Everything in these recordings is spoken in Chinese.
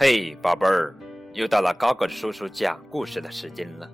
嘿，宝贝儿，又到了高个子叔叔讲故事的时间了。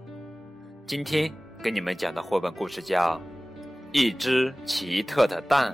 今天跟你们讲的绘本故事叫《一只奇特的蛋》。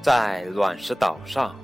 在卵石岛上，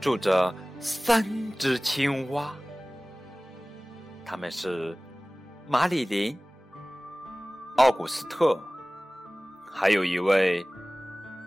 住着三只青蛙。他们是马里琳、奥古斯特，还有一位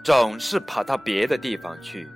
总是跑到别的地方去。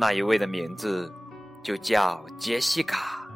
那一位的名字就叫杰西卡。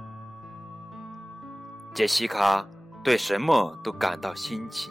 杰西卡对什么都感到新奇。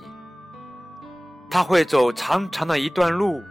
他会走长长的一段路，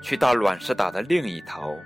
去到卵石岛的另一头，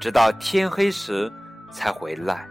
直到天黑时才回来。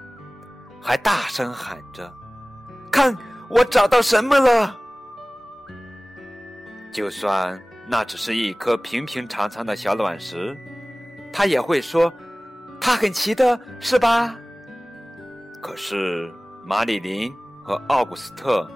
还大声喊着：“看，我找到什么了！”就算那只是一颗平平常常的小卵石，他也会说：“他很奇特，是吧？”可是马里琳和奥古斯特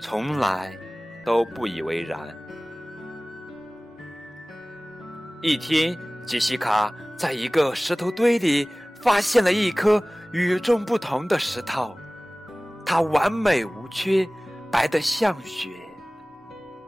从来都不以为然。一天，杰西卡在一个石头堆里发现了一颗。与众不同的石头，它完美无缺，白得像雪，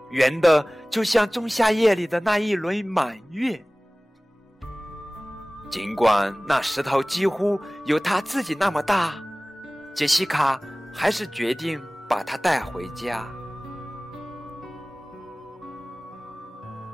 圆的就像仲夏夜里的那一轮满月。尽管那石头几乎有他自己那么大，杰西卡还是决定把它带回家。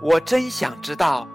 我真想知道，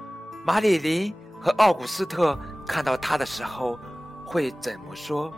马里琳和奥古斯特看到他的时候。会怎么说？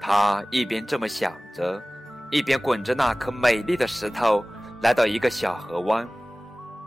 他一边这么想着，一边滚着那颗美丽的石头，来到一个小河湾。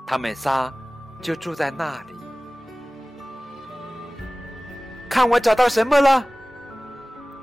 他们仨就住在那里。看我找到什么了！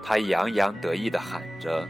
他洋洋得意的喊着：“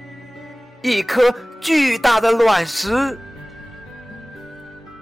一颗巨大的卵石！”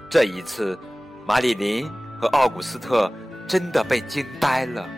这一次，马里林和奥古斯特真的被惊呆了。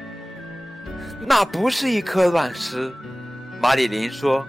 那不是一颗卵石，马里林说：“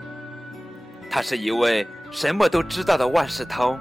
他是一位什么都知道的万事通。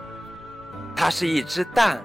它是一只蛋，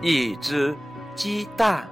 一只鸡蛋，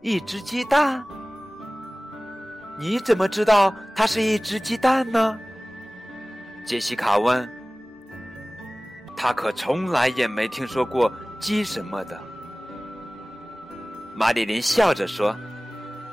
一只鸡蛋。你怎么知道它是一只鸡蛋呢？”杰西卡问。他可从来也没听说过鸡什么的。马里琳笑着说。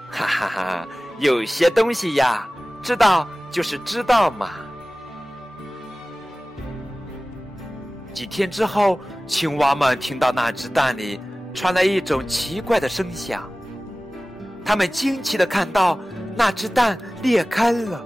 哈哈哈，有些东西呀，知道就是知道嘛。几天之后，青蛙们听到那只蛋里传来一种奇怪的声响，他们惊奇的看到那只蛋裂开了，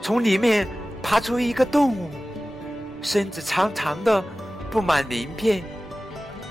从里面爬出一个动物，身子长长的，布满鳞片，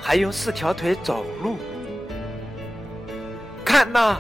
还用四条腿走路。看呐！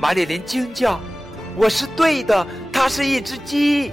马里琳惊叫：“我是对的，它是一只鸡，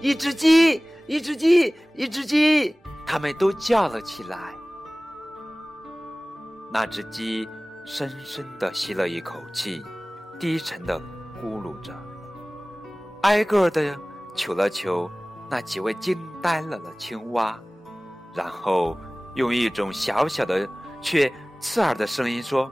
一只鸡，一只鸡，一只鸡！”他们都叫了起来。那只鸡深深的吸了一口气，低沉的咕噜着，挨个的求了求那几位惊呆了的青蛙，然后用一种小小的却。刺耳的声音说：“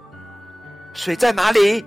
水在哪里？”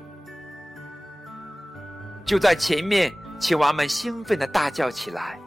就在前面，青蛙们兴奋的大叫起来。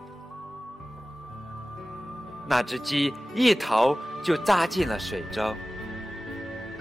那只鸡一头就扎进了水中，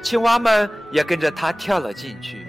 青蛙们也跟着它跳了进去。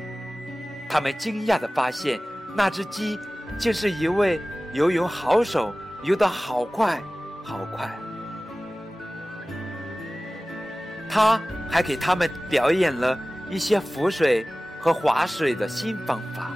他们惊讶的发现，那只鸡竟是一位游泳好手，游得好快，好快。他还给他们表演了一些浮水和划水的新方法。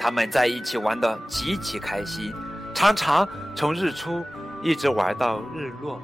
他们在一起玩的极其开心，常常从日出一直玩到日落。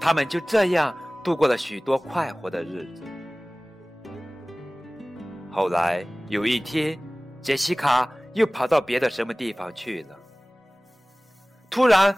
他们就这样度过了许多快活的日子。后来有一天，杰西卡又跑到别的什么地方去了。突然。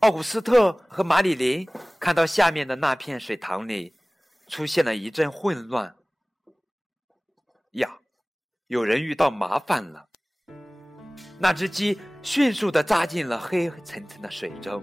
奥古斯特和马里琳看到下面的那片水塘里出现了一阵混乱。呀，有人遇到麻烦了！那只鸡迅速的扎进了黑沉沉的水中。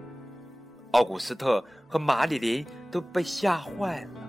奥古斯特和马里琳都被吓坏了。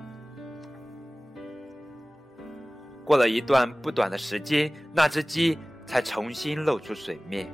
过了一段不短的时间，那只鸡才重新露出水面，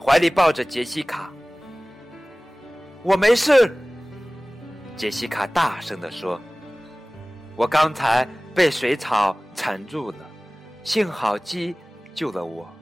怀里抱着杰西卡。我没事，杰西卡大声地说：“我刚才被水草缠住了，幸好鸡救了我。”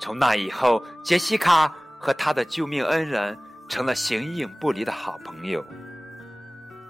从那以后，杰西卡和他的救命恩人成了形影不离的好朋友。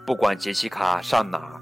不管杰西卡上哪儿，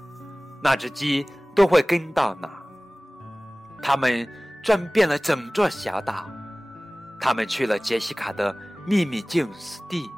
那只鸡都会跟到哪儿。他们转遍了整座小岛，他们去了杰西卡的秘密静死地，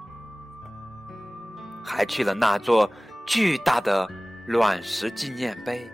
还去了那座巨大的卵石纪念碑。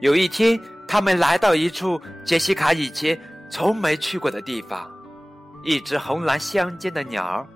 有一天。他们来到一处杰西卡以前从没去过的地方，一只红蓝相间的鸟儿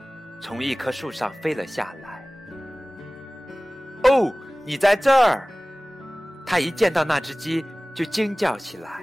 从一棵树上飞了下来。哦，你在这儿！他一见到那只鸡就惊叫起来。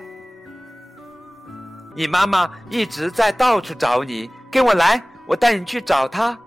你妈妈一直在到处找你，跟我来，我带你去找她。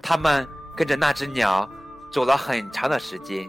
他们跟着那只鸟走了很长的时间，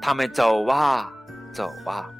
他们走啊。走啊！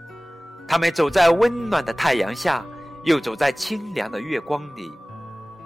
他们走在温暖的太阳下，又走在清凉的月光里。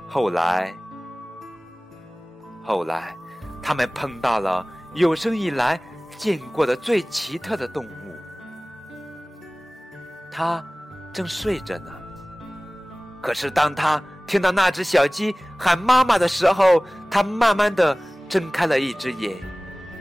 后来，后来，他们碰到了有生以来见过的最奇特的动物。它正睡着呢。可是，当他听到那只小鸡喊妈妈的时候，他慢慢的睁开了一只眼，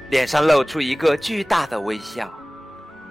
脸上露出一个巨大的微笑。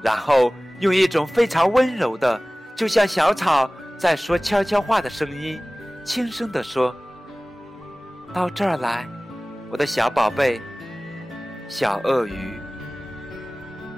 然后用一种非常温柔的，就像小草在说悄悄话的声音，轻声地说：“到这儿来，我的小宝贝，小鳄鱼。”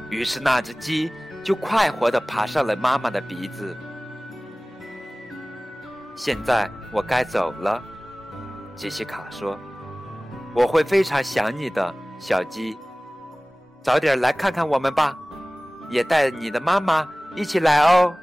于是那只鸡就快活地爬上了妈妈的鼻子。现在我该走了，杰西卡说：“我会非常想你的，小鸡，早点来看看我们吧。”也带你的妈妈一起来哦。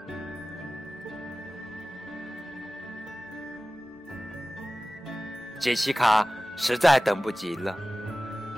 杰西卡实在等不及了，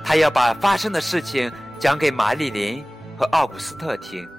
她要把发生的事情讲给玛丽琳和奥古斯特听。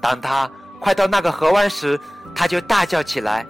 当他快到那个河湾时，他就大叫起来：“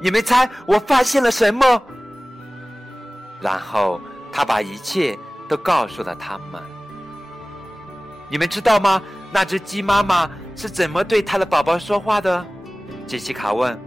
你们猜我发现了什么？”然后他把一切都告诉了他们。你们知道吗？那只鸡妈妈是怎么对它的宝宝说话的？杰西卡问。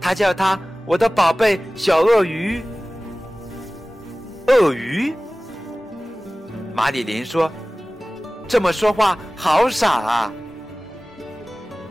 他叫它“我的宝贝小鳄鱼”。鳄鱼？马里琳说：“这么说话好傻啊！”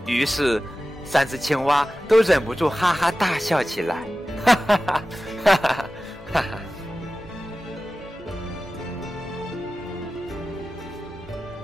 于是，三只青蛙都忍不住哈哈大笑起来。哈哈哈！哈哈哈！哈哈。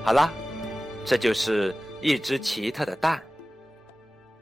好啦，这就是一只奇特的蛋。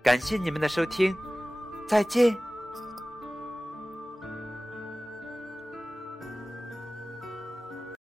感谢你们的收听，再见。